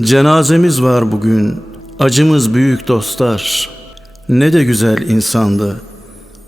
Cenazemiz var bugün, acımız büyük dostlar. Ne de güzel insandı.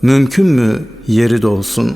Mümkün mü yeri dolsun?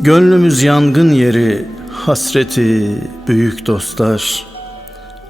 Gönlümüz yangın yeri, hasreti büyük dostlar.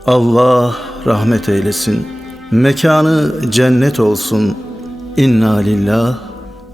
Allah rahmet eylesin. Mekanı cennet olsun. İnna lillah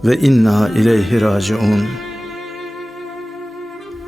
ve inna ileyhi raciun.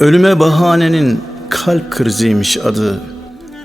Ölüme bahanenin kalp kriziymiş adı.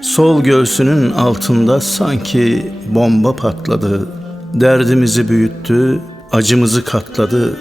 Sol göğsünün altında sanki bomba patladı. Derdimizi büyüttü, acımızı katladı.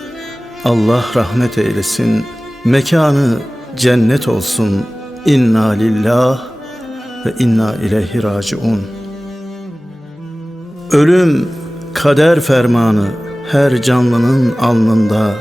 Allah rahmet eylesin. Mekanı cennet olsun. İnna lillah ve inna ileyhi raciun. Ölüm kader fermanı her canlının alnında.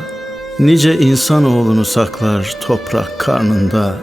Nice insanoğlunu saklar toprak karnında.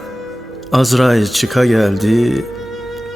Azrail çıka geldi,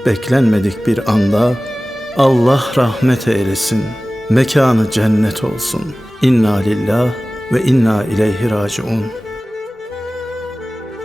beklenmedik bir anda. Allah rahmet eylesin, mekanı cennet olsun. İnna lillah ve inna ileyhi raciun.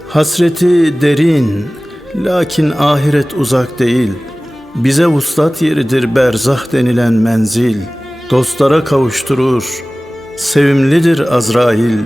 Hasreti derin, lakin ahiret uzak değil. Bize vuslat yeridir berzah denilen menzil. Dostlara kavuşturur, sevimlidir Azrail.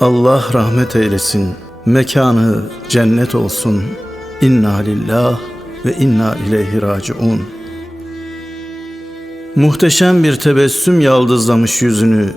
Allah rahmet eylesin, mekanı cennet olsun. İnna lillah ve inna ileyhi raciun. Muhteşem bir tebessüm yaldızlamış yüzünü,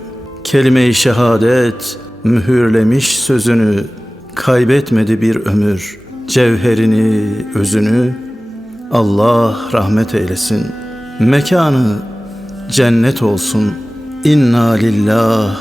kelime-i şehadet mühürlemiş sözünü, kaybetmedi bir ömür, cevherini, özünü, Allah rahmet eylesin, mekanı cennet olsun, inna lillah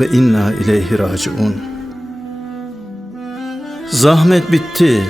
ve inna ileyhi raciun. Zahmet bitti,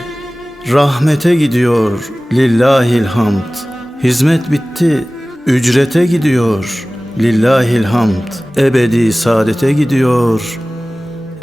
rahmete gidiyor, lillahil hamd. Hizmet bitti, ücrete gidiyor, lillahil hamd. Ebedi saadete gidiyor,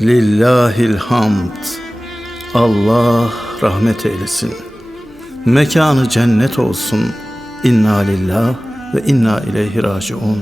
lillahil hamd. Allah rahmet eylesin. Mekanı cennet olsun. İnna lillah ve inna ileyhi raciun.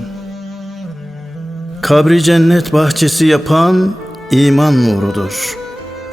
Kabri cennet bahçesi yapan iman nurudur.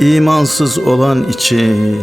İmansız olan için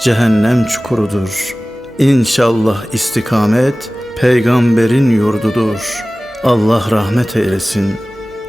cehennem çukurudur. İnşallah istikamet peygamberin yurdudur. Allah rahmet eylesin.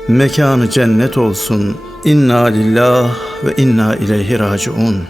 Mekanı cennet olsun. İnna lillah ve inna ileyhi raciun.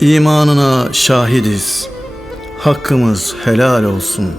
İmanına şahidiz. Hakkımız helal olsun.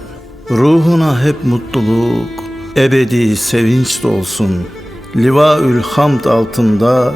Ruhuna hep mutluluk, ebedi sevinç dolsun. Livaül hamd altında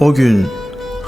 o gün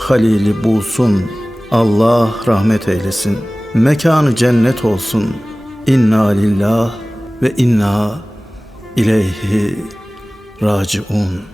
Halil'i bulsun. Allah rahmet eylesin. Mekanı cennet olsun. İnna lillah ve inna ileyhi raciun.